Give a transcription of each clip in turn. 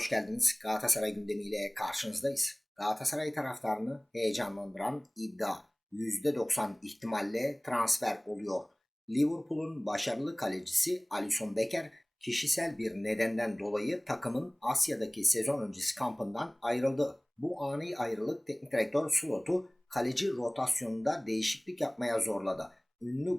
hoş geldiniz. Galatasaray gündemiyle karşınızdayız. Galatasaray taraftarını heyecanlandıran iddia %90 ihtimalle transfer oluyor. Liverpool'un başarılı kalecisi Alisson Becker kişisel bir nedenden dolayı takımın Asya'daki sezon öncesi kampından ayrıldı. Bu ani ayrılık teknik direktör Slot'u kaleci rotasyonunda değişiklik yapmaya zorladı. Ünlü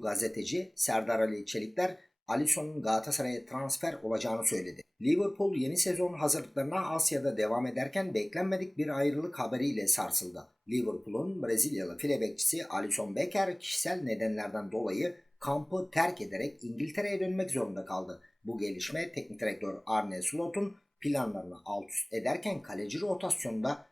gazeteci Serdar Ali Çelikler Alisson'un Galatasaray'a transfer olacağını söyledi. Liverpool yeni sezon hazırlıklarına Asya'da devam ederken beklenmedik bir ayrılık haberiyle sarsıldı. Liverpool'un Brezilyalı file bekçisi Alisson Becker kişisel nedenlerden dolayı kampı terk ederek İngiltere'ye dönmek zorunda kaldı. Bu gelişme teknik direktör Arne Slot'un planlarını alt üst ederken kaleci rotasyonunda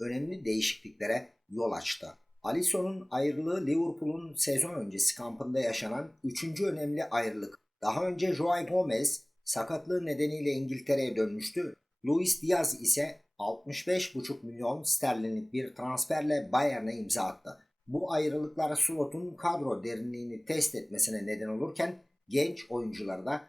önemli değişikliklere yol açtı. Alisson'un ayrılığı Liverpool'un sezon öncesi kampında yaşanan üçüncü önemli ayrılık. Daha önce Joao Gomez sakatlığı nedeniyle İngiltere'ye dönmüştü. Luis Diaz ise 65,5 milyon sterlinlik bir transferle Bayern'e imza attı. Bu ayrılıklar Slot'un kadro derinliğini test etmesine neden olurken genç oyuncularda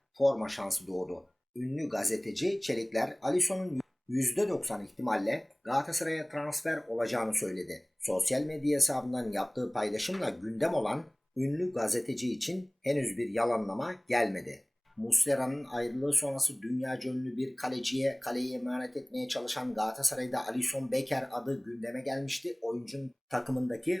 forma şansı doğdu. Ünlü gazeteci Çelikler Alisson'un %90 ihtimalle Galatasaray'a transfer olacağını söyledi. Sosyal medya hesabından yaptığı paylaşımla gündem olan ünlü gazeteci için henüz bir yalanlama gelmedi. Muslera'nın ayrılığı sonrası dünyaca ünlü bir kaleciye kaleyi emanet etmeye çalışan Galatasaray'da Alisson Becker adı gündeme gelmişti. Oyuncunun takımındaki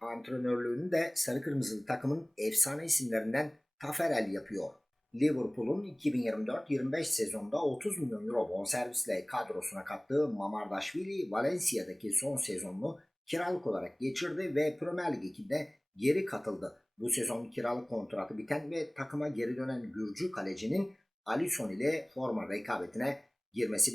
antrenörlüğünü de sarı kırmızılı takımın efsane isimlerinden Taferel yapıyor. Liverpool'un 2024-25 sezonda 30 milyon euro bonservisle kadrosuna kattığı Mamardashvili Valencia'daki son sezonunu kiralık olarak geçirdi ve Premier Lig 2'de geri katıldı. Bu sezon kiralık kontratı biten ve takıma geri dönen Gürcü kalecinin Alisson ile forma rekabetine girmesi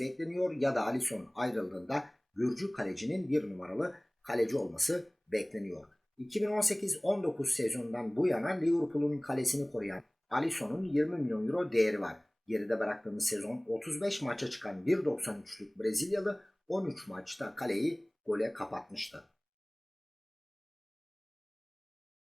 bekleniyor ya da Alisson ayrıldığında Gürcü kalecinin bir numaralı kaleci olması bekleniyor. 2018-19 sezonundan bu yana Liverpool'un kalesini koruyan Alisson'un 20 milyon euro değeri var. Geride bıraktığımız sezon 35 maça çıkan 1.93'lük Brezilyalı 13 maçta kaleyi gole kapatmıştı.